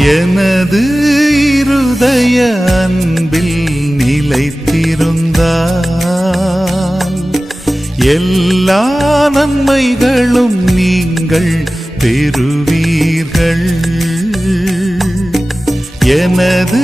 எனது இருதய அன்பில் நிலைத்திருந்தால் எல்லா நன்மைகளும் நீங்கள் பெறுவீர்கள். எனது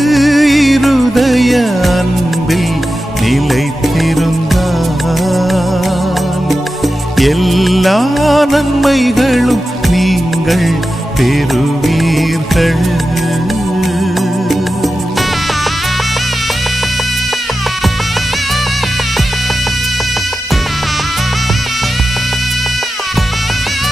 இருதய அன்பில் நிலைத்திருந்தால் எல்லா நன்மைகளும் நீங்கள் பெறுவீர்கள்.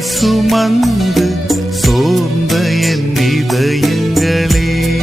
சுமந்து சோர்ந்த என் இதயங்களே.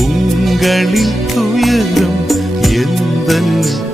உங்களின் துயரம் எந்த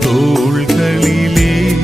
தோள்களிலே.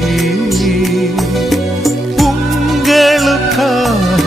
உங்களுக்காக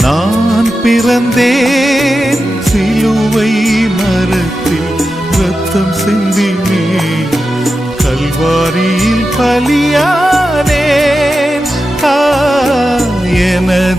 நான் பிறந்தேன்.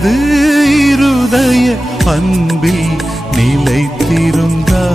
எனது இருதய அன்பில் நிலைத்திருந்தால்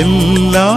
எல்லா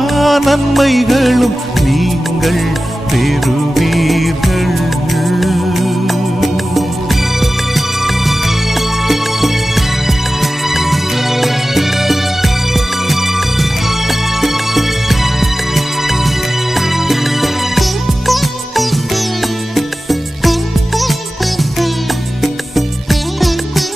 நன்மைகளும் நீங்கள் பெறுவீர்கள்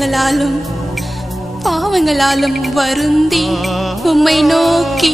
துயரங்களாலும் பாவங்களாலும் வருந்தி உம்மை நோக்கி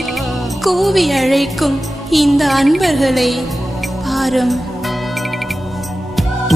கூவி அழைக்கும் இந்த அன்பர்களை பாரும்.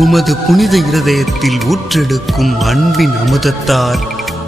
உமது புனித இருதயத்தில் ஊற்றெடுக்கும் அன்பின் அமுதத்தால்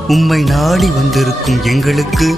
உம்மை நாடி வந்திருக்கும் எங்களுக்கு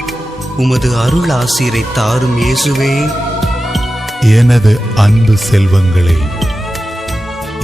உமது அருள் ஆசீரை தாரும் இயேசுவே. எனது அன்பு செல்வங்களே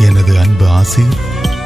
எனது அன்பு ஆசீர்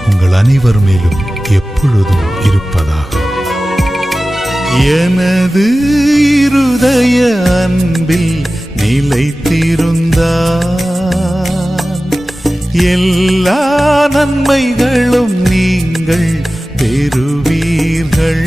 உங்கள் அனைவர் மேலும் எப்பொழுதும் இருப்பதாக. எனது இருதய அன்பில் நிலைத்திருந்தா எல்லா நன்மைகளும் நீங்கள் பெறுவீர்கள்.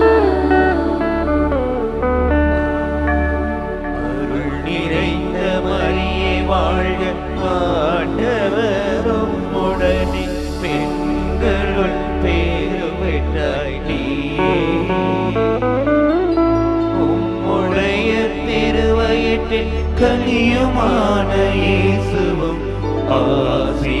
ஆசி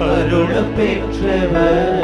அருள பெற்றவர்.